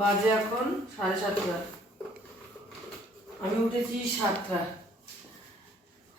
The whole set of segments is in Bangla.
বাজে এখন সাড়ে সাতটা। আমি উঠেছি সাতটা।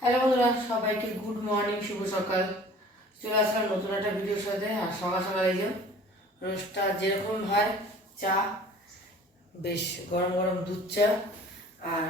হ্যালো বন্ধুরা, সবাইকে গুড মর্নিং, শুভ সকাল। চলে আসলাম নতুন একটা ভিডিওর সাথে, আর সকাল সকাল এই রোজটা যেরকম হয়, চা, বেশ গরম গরম দুধ চা, আর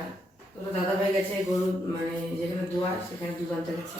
তোর দাদা ভাই গেছে গরু মানে যেখানে দোয়া, সেখানে দুধ আনতে গেছে।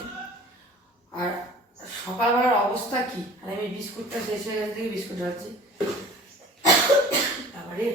আর সকালবেলার অবস্থা কি? আর আমি বিস্কুটটা শেষ হয়ে গেছে থেকে বিস্কুট খাচ্ছি বাবারে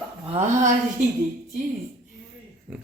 বাবা দেখছিস?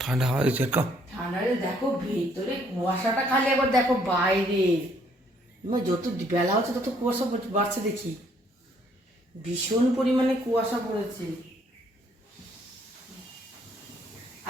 ঠান্ডা হাওয়া দিচ্ছে কম ঠান্ডারে দেখো ভেতরে কুয়াশাটা খালি একবার দেখো বাইরে। যত বেলা হচ্ছে তত কুয়াশা বাড়ছে দেখি। ভীষণ পরিমাণে কুয়াশা পড়েছে।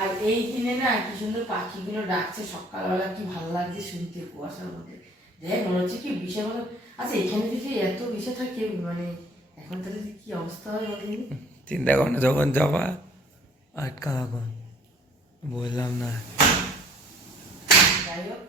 আর এই দিনে না কি সুন্দর পাখিগুলো ডাকছে সকালবেলা কি ভালো লাগছে শুনতে কুয়াশার মধ্যে। দেখ মনে হচ্ছে কি মতো আচ্ছা এখানে দেখি এত বিষে থাকে মানে এখন তাহলে কি অবস্থা হয় বলিনি চিন্তা কর না যখন যাবা আটকা এখন বললাম না। যাই হোক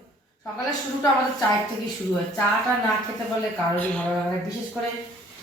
সকালের শুরুটা আমাদের চায়ের থেকে শুরু হয়। চাটা না খেতে পারলে কারোরই ভালো লাগে না। বিশেষ করে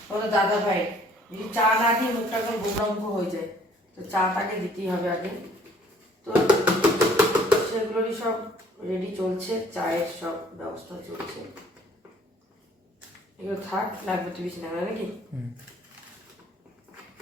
আমাদের দাদা ভাই যদি চা না দিয়ে মুখটা একদম গোমরাম্ভ হয়ে যায় তো চাটাকে দিতেই হবে আগে। তো সেগুলোরই সব রেডি চলছে চায়ের সব ব্যবস্থা চলছে। এগুলো থাক লাগবে তুই বেশি না নাকি।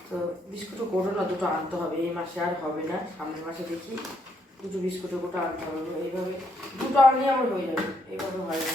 তো বিস্কুটও করো না দুটো আনতে হবে। এই মাসে আর হবে না সামনের মাসে দেখি। দুটো বিস্কুটের কোটা আনতে হবে। এইভাবে দুটো আনলে আমার হয়ে যাবে। এইভাবে হয় না।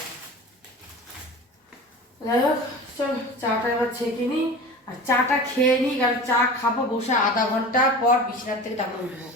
যাই হোক চল চাটা এবার ছেঁকে নিই আর চাটা খেয়ে নিই কারণ চা খাব বসে আধা ঘণ্টা পর বিছানার থেকে তারপর উঠবো।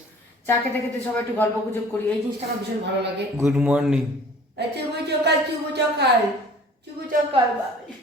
চা খেতে খেতে সবাই একটু গল্প গুজব করি। এই জিনিসটা আমার ভীষণ ভালো লাগে। গুড মর্নিং শুভ সকাল শুভ সকাল শুভ সকাল বাবারে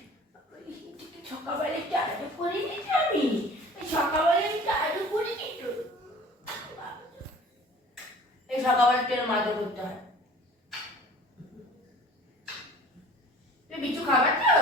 সকালবেলা চাটা করে নিতে আমি। সকালবেলা আমি চাটা করে নিত এই সকালবেলা ট্রেন মাথা করতে হয়। তুই বিচু খাবার তো?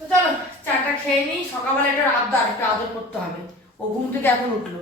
তো চলো চাটা খেয়ে নিই সকালবেলা এটা আবদার একটু আদর করতে হবে। ও ঘুম থেকে এখন উঠল।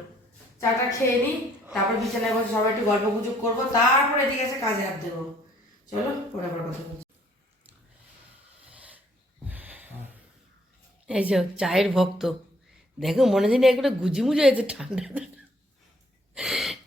চাটা খেয়ে নিই তারপর বিছানায় বসে সবাই একটু গল্প গুজব করব তারপরে এদিকে এসে কাজে হাত দেবো। চলো পরে আবার কথা বলছি। এই যে চায়ের ভক্ত দেখো মনে জানি একটা গুজিমুজি হয়েছে ঠান্ডা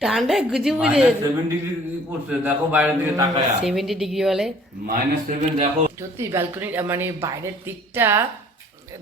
ঠান্ডায় গুজিমুজি হয়েছে। সেভেন ডিগ্রি পড়ছে দেখো বাইরের দিকে তাকায় সেভেন্টি ডিগ্রি বলে। মাইনাস সেভেন দেখো। সত্যি ব্যালকনি মানে বাইরের দিকটা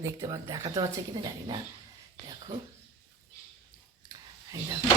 দেখতে পা দেখাতে পারছে কিনা জানি না দেখো এই দেখো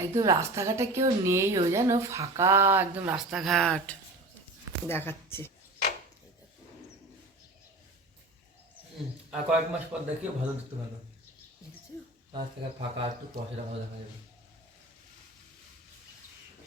একদম রাস্তাঘাটে কেউ নেই ও জানো? ফাঁকা একদম রাস্তাঘাট। দেখাচ্ছে। আর কয়েক মাস পর দেখিও ভালো দেখতে পারো রাস্তাঘাট ফাঁকা একটু পয়সাটা ভালো দেখা যাবে।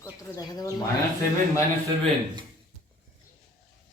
কতটা দেখাতে বলল? মাইনাস সেভেন মাইনাস সেভেন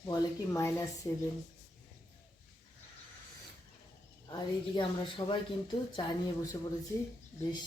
বলে কি মাইনাস সেভেন আর এইদিকে আমরা সবাই কিন্তু চা নিয়ে বসে পড়েছি। বেশ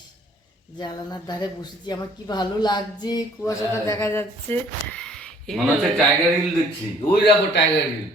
জানালার ধারে বসেছি আমার কি ভালো লাগছে কুয়াশাটা হ্যাঁ। দেখা যাচ্ছে। মনে হচ্ছে টাইগার হিল দেখছি। ওই দেখো টাইগার হিল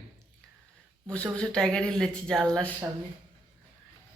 বসে বসে টাইগার হিল দেখছি জানলার সামনে।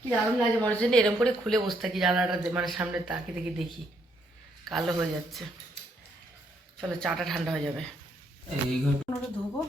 কি দারুণ লাগছে মনে হচ্ছে এরকম করে খুলে বসে থাকি জানলাটা মানে সামনে তাকিয়ে দেখি দেখি। কালো হয়ে যাচ্ছে। চলো চাটা ঠান্ডা হয়ে যাবে। ওটা ধোবো?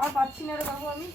আর পাচ্ছি না রে বাবু আমি।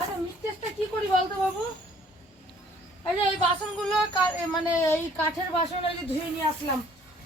আরে মিস্টেসটা কি করি বলতো বাবু? এই এই বাসনগুলো মানে এই কাঠের বাসন যে ধুয়ে নিয়ে আসলাম।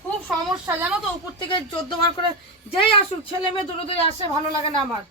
খুব সমস্যা জানো তো উপর থেকে চোদ্দ বার করে যেই আসুক ছেলে মেয়ে দূরে দূরে আসে ভালো লাগে না আমার।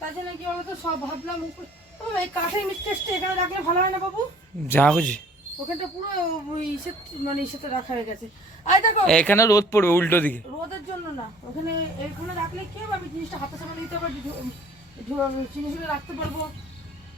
তাই জন্য কি বলতো সব ভাবলাম এই কাঠের মিস্টেসটা এখানে রাখলে ভালো হয় না বাবু? যা বুঝি ওখানটা পুরো ইসে মানে ইসেতে রাখা হয়ে গেছে। আই দেখো এখানে রোদ পড়বে উল্টো দিকে। রোদের জন্য না ওখানে এখানে রাখলে কি হবে? আমি জিনিসটা হাতে সামনে নিতে পারব জিনিসগুলো রাখতে পারব।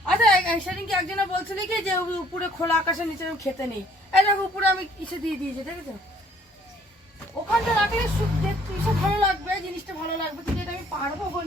আচ্ছা এক- সেদিন কি একজনে বলছিল কি যে উপরে খোলা আকাশের নিচে খেতে নেই? এই দেখো, উপরে আমি ইসে দিয়ে দিয়েছি, ঠিক আছে? ওখানটা রাখলে দেখতে ভালো লাগবে, জিনিসটা ভালো লাগবে, কিন্তু এটা আমি পারব গো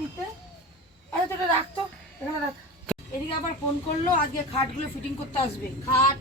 আচ্ছা তো এটা রাখতো এখানে রাখ। এদিকে আবার ফোন করল, আজকে খাটগুলো ফিটিং করতে আসবে। খাট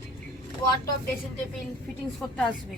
ওয়ার্ডটপ ড্রেসিং টেবিল ফিটিংস করতে আসবে।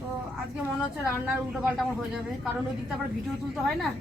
তো আজকে মনে হচ্ছে রান্নার উল্টো পাল্টা আমার হয়ে যাবে, কারণ ওই দিকটা আবার ভিডিও তুলতে হয় না,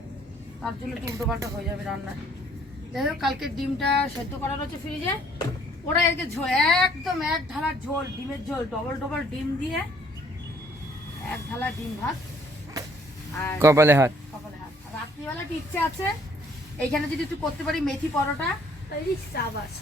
তার জন্য একটু উল্টো পাল্টা হয়ে যাবে রান্নার। যাই হোক কালকে ডিমটা সেদ্ধ করার হচ্ছে ফ্রিজে ওরা এদিকে ঝোল একদম এক ঢালার ঝোল ডিমের ঝোল ডবল ডবল ডিম দিয়ে এক ঢালা ডিম ভাত আর কপালে হাত। কপালে হাত। রাত্রিবেলা একটু ইচ্ছে আছে? এইখানে যদি একটু করতে পারি মেথি পরোটা চাবাস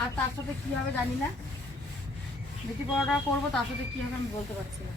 আর তার সাথে কি হবে জানি না। মেথি পরোটা করব তার সাথে কি হবে আমি বলতে পারছি না।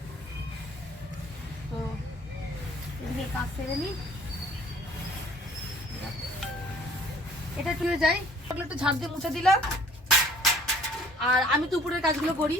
তো এদিকে কাজ সেরে নিই। এটা চলে যাই ওগুলো একটু ঝাড় দিয়ে মুছে দিলাম। আর আমি তো উপরের কাজগুলো করি।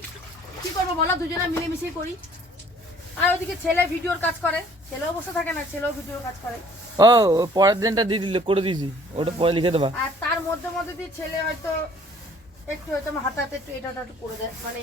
কি করব বলো? দুজনে মিলেমিশে করি। আর ওদিকে ছেলে ভিডিওর কাজ করে। ছেলেও বসে থাকে না ছেলেও ভিডিওর কাজ করে। ও পরের দিনটা দিয়ে দিলে করে দিয়েছি। ওটা পরে লিখে দেবা। আর তার মধ্যে মধ্যে দিয়ে ছেলে হয়তো একটু হয়তো আমার হাতে হাতে একটু এটা একটু করে দেয়। মানে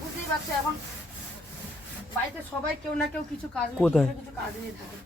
বুঝতেই পারছ এখন বাড়িতে সবাই কেউ না কেউ কিছু কাজ? কিছু কাজ নিয়ে থাকে।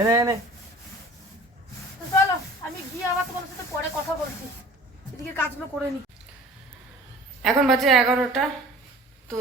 এনে এনে। আমি গিয়ে আবার তোমার সাথে পরে কথা বলছি। এদিকে কাজগুলো করে নি। এখন বাজে এগারোটা, তো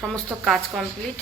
সমস্ত কাজ কমপ্লিট।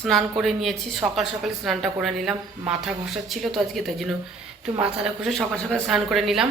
স্নান করে নিয়েছি, সকাল সকালে স্নানটা করে নিলাম। মাথা ঘষা ছিল তো আজকে, তাই জন্য একটু মাথাটা ঘষে সকাল সকাল স্নান করে নিলাম।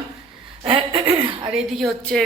আর এদিকে হচ্ছে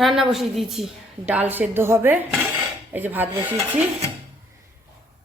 রান্না বসিয়ে দিয়েছি। ডাল সেদ্ধ হবে, এই যে ভাত বসিয়েছি।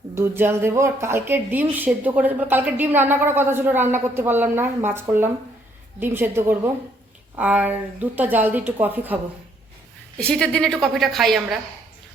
দুধ জাল দেবো আর কালকে ডিম সেদ্ধ করে দেবো। কালকে ডিম রান্না করার কথা ছিল, রান্না করতে পারলাম না, মাছ করলাম। ডিম সেদ্ধ করব। আর দুধটা জাল দিয়ে একটু কফি খাব। শীতের দিনে একটু কফিটা খাই আমরা।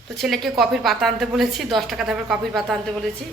তো ছেলেকে কফির পাতা আনতে বলেছি, দশ টাকা দামের কফির পাতা আনতে বলেছি।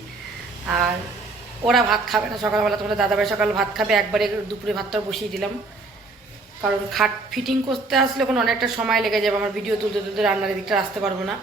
আর ওরা ভাত খাবে না, সকালবেলা তোমরা দাদাভাই সকাল ভাত খাবে, একবারে দুপুরে ভাতটা বসিয়ে দিলাম। কারণ খাট ফিটিং করতে আসলে ওখানে অনেকটা সময় লেগে যাবে, আমার ভিডিও তুলতে তুলতে রান্নার দিকটা আসতে পারব না।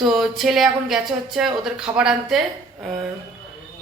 তো ছেলে এখন গেছে হচ্ছে ওদের খাবার আনতে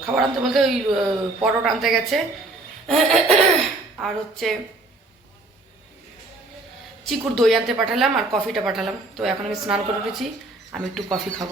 খাবার আনতে বলতে ওই পরোটা আনতে গেছে। আর হচ্ছে চিকুর দই আনতে পাঠালাম আর কফিটা পাঠালাম। তো এখন আমি স্নান করে উঠেছি, আমি একটু কফি খাব।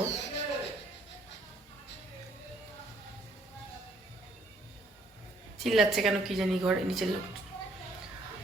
চিল্লাচ্ছে কেন কি জানি ঘরে, নিচের লোক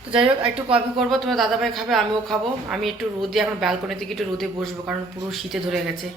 তো যাই হোক, একটু কফি করব, তোমার দাদাভাই খাবে, আমিও খাব। আমি একটু রোদে, এখন ব্যালকনিতে গিয়ে একটু রোদে বসবো, কারণ পুরো শীতে ধরে গেছে।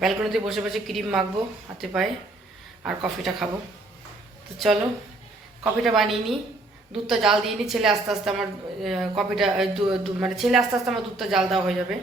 ব্যালকনিতে বসে বসে ক্রিম মাখবো, হাতে পায়ে, আর কফিটা খাব। তো চলো কফিটা বানিয়ে নিই। দুধটা জাল দিয়ে নিই, ছেলে আস্তে আস্তে আমার কফিটা মানে ছেলে আস্তে আস্তে আমার দুধটা জাল দেওয়া হয়ে যাবে।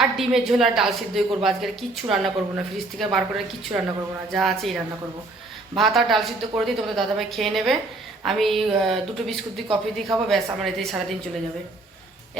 আর ডিমের ঝোল আর ডাল সিদ্ধই করব, আজকে কিচ্ছু রান্না করব না ফ্রিজ থেকে বার করে কিচ্ছু রান্না করব না, যা আছে এই রান্না করব। ভাত আর ডাল সিদ্ধ করে দিই তোমাদের দাদাভাই খেয়ে নেবে। আমি দুটো বিস্কুট দিয়ে কফি দিয়ে খাব ব্যাস আমার এতেই সারাদিন চলে যাবে।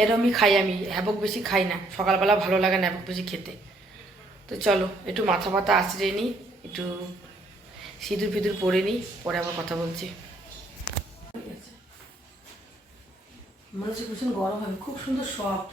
এরমই খাই আমি হ্যাবক বেশি খাই না। সকালবেলা ভালো লাগে না হ্যাবক বেশি খেতে। তো চলো একটু মাথা ফাতা আশ্রে নিই একটু সিঁদুর ফিঁদুর পরে নিই পরে আবার কথা বলছি। মনে হচ্ছে ভীষণ গরম হবে খুব সুন্দর সফট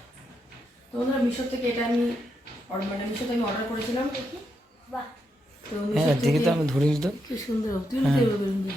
তো বন্ধুরা মিশো থেকে এটা আমি অর্ডার মানে মিশোতে আমি অর্ডার করেছিলাম। মিশো হ্যাঁ দেখি তো আমি ধরিস তো। কিন্তু।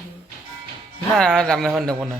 না আর আমি এখন নেব না।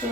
তো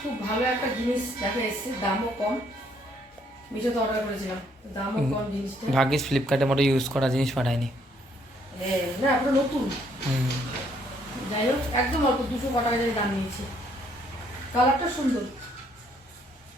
খুব ভালো একটা জিনিস দেখা এসেছে দামও কম। মিশোতে অর্ডার করেছিলাম দামও কম জিনিসটা। ভাগ্যিস ফ্লিপকার্টে মোটে ইউজ করা জিনিস পাঠায়নি। হ্যাঁ না নতুন। যাই হোক একদম অল্প দুশো ক টাকা দাম নিয়েছে। কালারটা সুন্দর।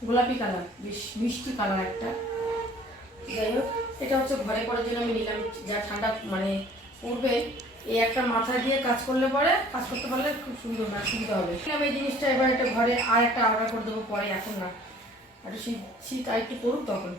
গোলাপি কালার বেশ মিষ্টি কালার একটা। যাই হোক এটা হচ্ছে ঘরে করার জন্য আমি নিলাম, যা ঠান্ডা মানে পড়বে। এই একটা মাথা দিয়ে কাজ করলে পরে, কাজ করতে পারলে খুব সুন্দর না সুবিধা হবে। আমি এই জিনিসটা, এবার একটা ঘরে আর একটা অর্ডার করে দেবো, পরে এখন না। একটু শীত শীত আর একটু করুক তখন।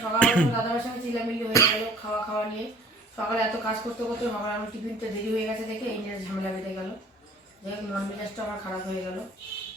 সকালবেলা দাদাবার সঙ্গে চিলামিলি হয়ে গেল, খাওয়া খাওয়া নিয়ে। সকালে এত কাজ করতে করতে সকালে আমার টিফিনটা দেরি হয়ে গেছে দেখে এই নিয়ে ঝামেলা বেঁধে গেল। যাই হোক মন মেজাজটা আমার খারাপ হয়ে গেল।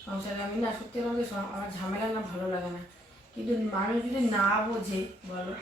সংসারে আমি না, সত্যি স- আমার ঝামেলা না ভালো লাগে না। কিন্তু মানুষ যদি না বোঝে, বলো,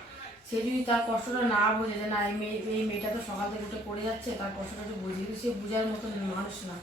সে যদি তার কষ্টটা না বোঝে যে না, এই মেয়ে, এই মেয়েটা তো সকাল থেকে উঠে পড়ে যাচ্ছে, তার কষ্টটা যদি বোঝে, কিন্তু সে বোঝার মতন মানুষ না।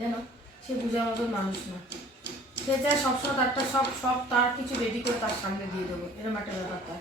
জানো? সে বোঝার মতন মানুষ না। সে চায় সবসময় তারটা, সব সব তার কিছু রেডি করে তার সামনে দিয়ে দেবো এরকম একটা ব্যাপার তার।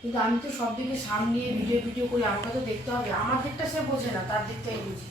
কিন্তু আমি তো সব দিকে সামনে ভিডিও ভিডিও করি, আমাকে তো দেখতে হবে। আমার দিকটা সে বোঝে না, তার দিকটাই বুঝি।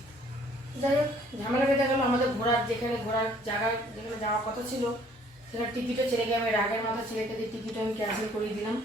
যাই হোক, ঝামেলা বেঁধে গেলো, আমাদের ঘোরার যেখানে ঘোরার জায়গা, যেখানে যাওয়ার কথা ছিল সেখানে টিকিটও ছেড়ে গিয়ে আমি রাগের মাথা ছেলেকে দিয়ে টিকিটও আমি ক্যান্সেল করিয়ে দিলাম।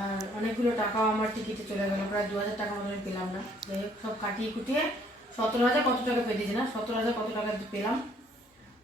আর অনেকগুলো টাকাও আমার টিকিটে চলে গেল, প্রায় দু হাজার টাকা মতো পেলাম না। যাই হোক, সব কাটিয়ে কুটিয়ে সতেরো হাজার কত টাকা পেয়ে দিয়েছি না? সতেরো হাজার কত টাকা পেলাম।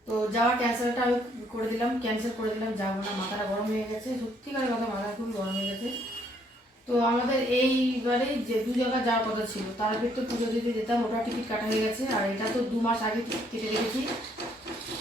তো যাওয়ার ক্যান্সেলটা আমি করে দিলাম ক্যান্সেল করে দিলাম, যাব না, মাথাটা গরম হয়ে গেছে, সত্যিকারের কথা মাথা খুব গরম হয়ে গেছে। তো আমাদের এইবারে যে দু জায়গা যাওয়ার কথা ছিল, তার ভিতরে পুজো দিতে যেতাম ওটা টিকিট কাটা হয়ে গেছে, আর এটা তো দু মাস আগে কেটে রেখেছি।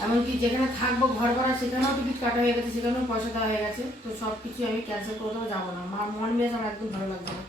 এমনকি যেখানে থাকব, ঘর ভাড়া সেখানেও টিকিট কাটা হয়ে গেছে, সেখানেও পয়সা দেওয়া হয়ে গেছে। তো সব কিছু আমি ক্যান্সেল করে দেবো, যাব না। আমার মন বেশ আমার একদম ভালো লাগবে না।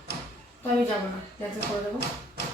তো আমি যাব না। ক্যান্সেল করে দেবো।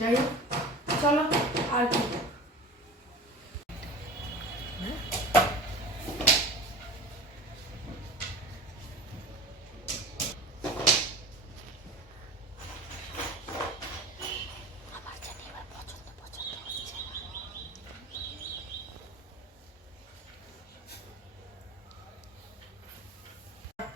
যাই হোক, চলো, আর কি।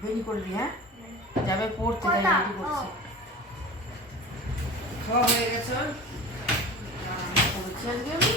দেরি করবি হ্যাঁ? যাবে পড়তে তাই দেরি করছে। খাওয়া হয়ে গেছে? করেছি আজকে আমি।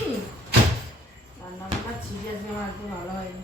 রান্না বান্না চিড়ি আজকে আমার একদম ভালো হয়নি।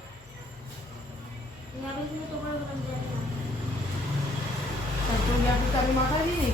তা তুমি আপনি তো আমি মাথা দিই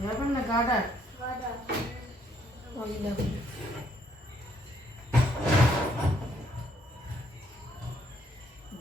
যাবেন না গাডার? ওই দেখো।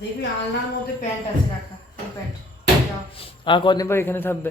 দেখবি আলনার মধ্যে প্যান্ট আছে রাখা প্যান্ট আর কদিন পর এখানে থাকবে?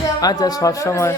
যাও। আচ্ছা, সব সময়-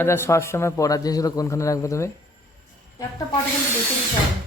আচ্ছা সব সময় পড়ার জিনিসগুলো কোনখানে রাখবে তুমি? একটা কিন্তু দিতে হবে।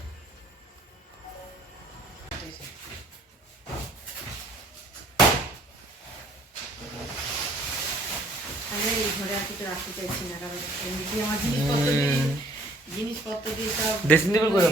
ড্রেসিং টেবিল করে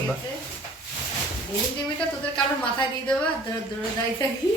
তোদের কারোর মাথায় দিয়ে দেবো আর দাঁড়িয়ে থাকি।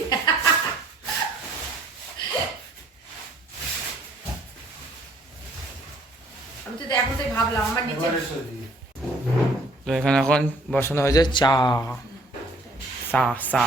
আমি তো এখন তাই ভাবলাম আমার নিচে তো এখানে এখন বসানো হয়েছে চা। চা চা।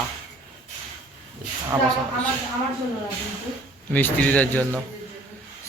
চা বসানো আমার আমার জন্য না মিস্ত্রিদের জন্য।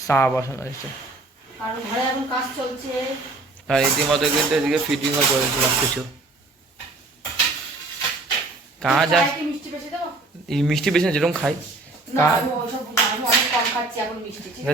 চা বসানো হয়েছে। আর ঘরে এখন কাজ চলছে। আর ইতিমধ্যে কিন্তু এদিকে ফিটিংও চলছে সব কিছু কাজ আর এই মিষ্টি বেশি না যেরকম খাই।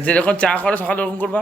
যেরকম চা করো সকালে ওরকম করবা।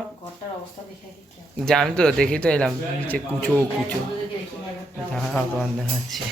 যে আমি তো দেখেই তো এলাম নিচে কুচো কুচো। ঘরটা হ্যাঁ দেখাচ্ছি।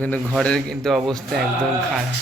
কিন্তু ঘরের কিন্তু অবস্থা একদম খারাপ।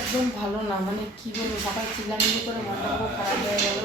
একদম ভালো না মানে কি বলব সকাল চিল্লামিল্লি করে মনটা খুব খারাপ হয়ে গেল।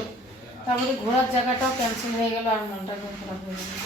তারপরে ঘোরার জায়গাটাও ক্যান্সেল হয়ে গেল আর মনটা একদম খারাপ হয়ে গেল।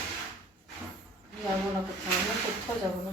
যাব না কোথাও আমরা কোথাও যাব না।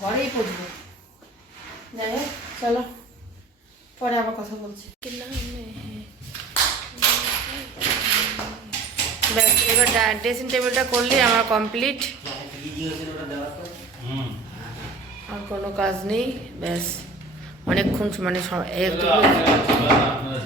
ঘরেই পড়ব যাই হোক চলো পরে আবার কথা বলছি। ব্যাস এবার ড্রেসিং টেবিলটা করলে আমার কমপ্লিট আর কোনো কাজ নেই ব্যাস। অনেকক্ষণ মানে একটু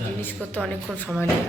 জিনিস করতে অনেকক্ষণ সময় লাগে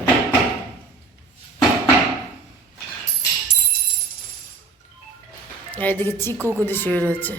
এদিকে চিকু কিন্তু শুয়ে রয়েছে?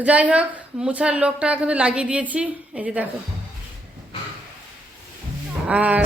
তো যাই হোক, মুছার লোকটা কিন্তু লাগিয়ে দিয়েছি। এই যে দেখো। আর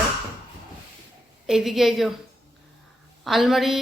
এইদিকে এই যে আলমারি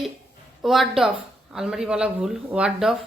ওয়ার্ডফ আলমারি বলা ভুল ওয়ার্ডফ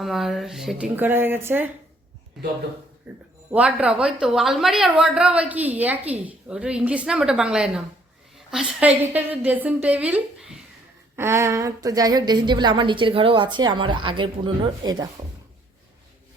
আমার সেটিং করা হয়ে গেছে। ওয়ার্ড্রপ ওই তো, আলমারি আর ওয়ার্ড্রপ ওই কি, একই। ওটা ইংলিশ নাম, ওটা বাংলায় নাম। আচ্ছা এখানে ড্রেসিং টেবিল তো যাই হোক ড্রেসিং টেবিল আমার নিচের ঘরেও আছে, আমার আগের পুরনোর এ দেখো।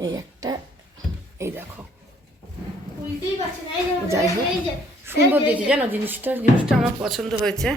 এই একটা এই দেখো। যাই হোক সুন্দর দিয়েছে জানো জিনিসটা? জিনিসটা আমার পছন্দ হয়েছে।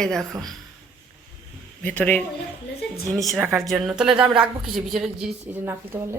এই দেখো ভেতরে জিনিস রাখার জন্য। তাহলে আমি রাখব কিছু ভিতরের জিনিস এই যে না খুলতে পারলে?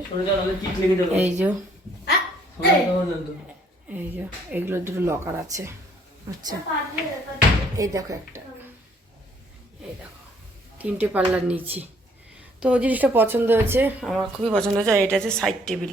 এই যে এই। যে এগুলো দুটো লকার আছে। আচ্ছা এই দেখো একটা। এই দেখো তিনটে পাল্লার নিয়েছি তো জিনিসটা পছন্দ হয়েছে আমার খুবই পছন্দ হয়েছে আর এটা হচ্ছে সাইড টেবিল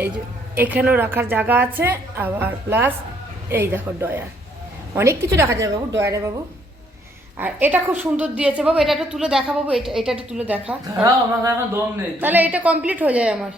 এই যে এখানেও রাখার জায়গা আছে আবার প্লাস এই দেখো ডয়ার অনেক কিছু রাখা যায় বাবু ডয়ারে বাবু। আর এটা খুব সুন্দর দিয়েছে বাবু এটা একটু তুলে দেখা বাবু এটা এটা একটু তুলে দেখা। তাহলে এটা কমপ্লিট হয়ে যায় আমার।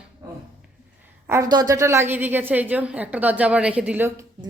আর দরজাটা লাগিয়ে দিয়ে গেছে এই যে একটা দরজা আবার রেখে দিল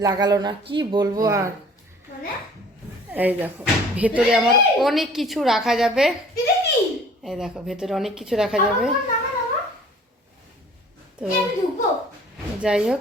লাগালো না কি বলব আর। এই দেখো, ভেতরে আমার অনেক কিছু রাখা যাবে। এই দেখো, ভেতরে অনেক কিছু রাখা যাবে। তো যাই হোক,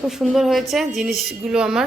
খুব সুন্দর হয়েছে জিনিসগুলো আমার।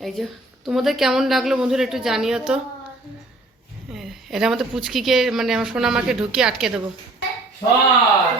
এই যে, তোমাদের কেমন লাগল বন্ধুরা একটু জানিও তো। এটা আমাদের পুচকিকে মানে আমার সোনা সোনামাকে ঢুকিয়ে আটকে দেবো।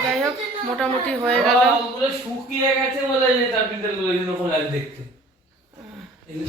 যাই হোক, মোটামুটি হয়ে গেল। শুকিয়ে গেছে দেখতে।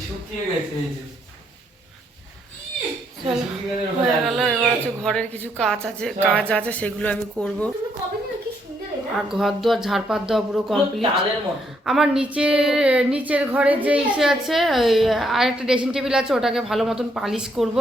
শুকিয়ে গেছে এই যে। হয়ে গেল এবার হচ্ছে ঘরের কিছু কাজ আছে কাজ আছে সেগুলো আমি করব। আর ঘর দুয়ার ঝাড়পাত দেওয়া পুরো কমপ্লিট আমার নিচে নিচের ঘরে যে ইসে আছে ওই আরেকটা ড্রেসিং টেবিল আছে ওটাকে ভালো মতন পালিশ করব।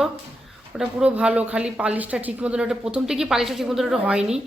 ওটা পুরো ভালো খালি পালিশটা ঠিক মতন ওটা প্রথম থেকেই পালিশটা ঠিক মতন ওটা হয়নি।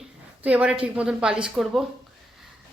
তো এবারে ঠিক মতন পালিশ করব।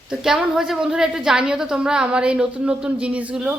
তো কেমন হয়েছে বন্ধুরা একটু জানিও তো তোমরা আমার এই নতুন নতুন জিনিসগুলো।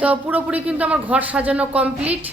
তো পুরোপুরি কিন্তু আমার ঘর সাজানো কমপ্লিট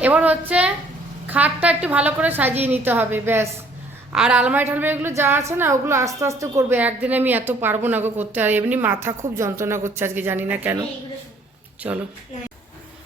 এবার হচ্ছে খাটটা একটু ভালো করে সাজিয়ে নিতে হবে, ব্যাস। আর আলমারি টালমারি এগুলো যা আছে না, ওগুলো আস্তে আস্তে করবে। একদিনে আমি এত পারব না গো করতে, আর এমনি মাথা খুব যন্ত্রণা করছে আজকে, জানি না কেন। চলো।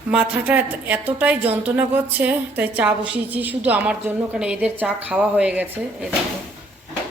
মাথাটা এত- এতটাই যন্ত্রণা করছে, তাই চা বসিয়েছি শুধু আমার জন্য, কারণ এদের চা খাওয়া হয়ে গেছে এদিকে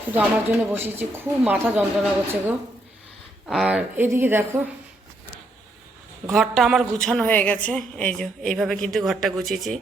শুধু আমার জন্য বসিয়েছি, খুব মাথা যন্ত্রণা করছে গো। আর এদিকে দেখো ঘরটা আমার গুছানো হয়ে গেছে। এই যে, এইভাবে কিন্তু ঘরটা গুছিয়েছি।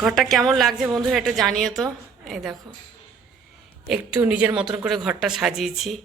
ঘরটা কেমন লাগছে বন্ধুরা একটু জানিয়ে তো। এই দেখো, একটু নিজের মতন করে ঘরটা সাজিয়েছি।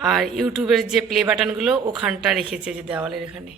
আর ইউটিউবের যে প্লে বাটনগুলো ওখানটা রেখেছে যে দেওয়ালের এখানে।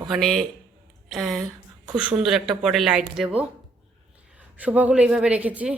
ওখানে খুব সুন্দর একটা পরে লাইট দেব। সোফাগুলো এইভাবে রেখেছি।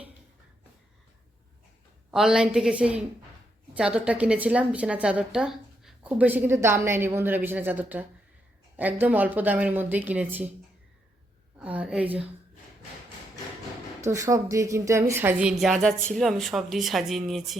অনলাইন থেকে সেই চাদরটা কিনেছিলাম, বিছানার চাদরটা। খুব বেশি কিন্তু দাম নেয়নি বন্ধুরা বিছানার চাদরটা। একদম অল্প দামের মধ্যেই কিনেছি। আর এই যে, তো সব দিয়ে কিন্তু আমি সাজিয়ে, যা যা ছিল আমি সব দিয়ে সাজিয়ে নিয়েছি।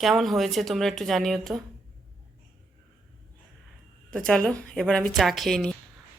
কেমন হয়েছে তোমরা একটু জানিও তো। তো চলো, এবার আমি চা খেয়ে নিই।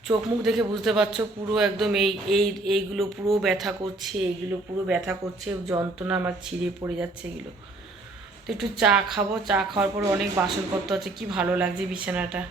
চোখ মুখ দেখে বুঝতে পারছ, পুরো একদম এই এই, এইগুলো পুরো ব্যথা করছে, এইগুলো পুরো ব্যথা করছে, যন্ত্রণা আমার ছিঁড়ে পড়ে যাচ্ছে এগুলো। তো একটু চা খাব, চা খাওয়ার পরে অনেক বাসনপত্র আছে, কি ভালো লাগছে বিছানাটা।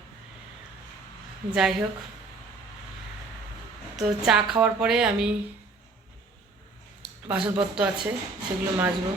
যাই হোক। তো চা খাওয়ার পরে আমি বাসনপত্র আছে, সেগুলো মাজবো।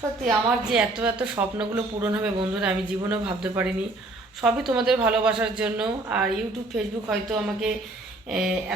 সত্যি, আমার যে এত এত স্বপ্নগুলো পূরণ হবে বন্ধুরা, আমি জীবনেও ভাবতে পারিনি। সবই তোমাদের ভালোবাসার জন্য, আর ইউটিউব, ফেসবুক হয়তো আমাকে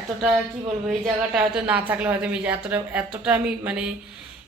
এতটা, কি বলব, এই জায়গাটা হয়তো না থাকলে হয়তো আমি এতটা এতটা আমি মানে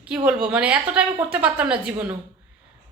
কি বলব মানে এতটা আমি করতে পারতাম না জীবনেও।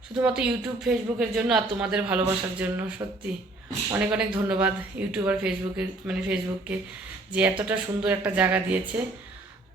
শুধুমাত্র ইউটিউব ফেসবুকের জন্য আর তোমাদের ভালোবাসার জন্য, সত্যি। অনেক অনেক ধন্যবাদ ইউটিউব আর ফেসবুকের মানে ফেসবুককে যে এতটা সুন্দর একটা জায়গা দিয়েছে।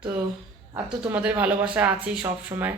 তো, আর তো তোমাদের ভালোবাসা আছেই সব সময়।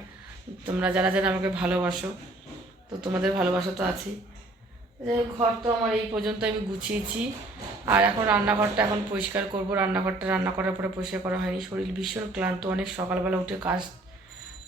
তোমরা যারা যারা আমাকে ভালোবাসো, তো তোমাদের ভালোবাসা তো আছেই। যাই ঘর তো আমার এই পর্যন্ত আমি গুছিয়েছি। আর এখন রান্নাঘরটা এখন পরিষ্কার করব। রান্নাঘরটা রান্না করার পরে পরিষ্কার করা হয়নি। শরীর ভীষণ ক্লান্ত। অনেক সকালবেলা উঠে কাজ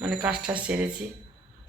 মানে কাজ টাজ সেরেছি।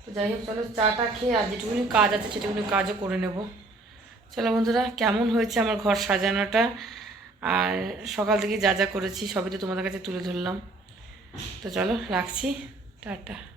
তো যাই হোক, চলো চাটা খেয়ে আর যেটুকুনি কাজ আছে সেটুকুনি কাজও করে নেব। চলো বন্ধুরা, কেমন হয়েছে আমার ঘর সাজানোটা? আর সকাল থেকে যা যা করেছি সবই তো তোমাদের কাছে তুলে ধরলাম। তো চলো, রাখছি। টাটা।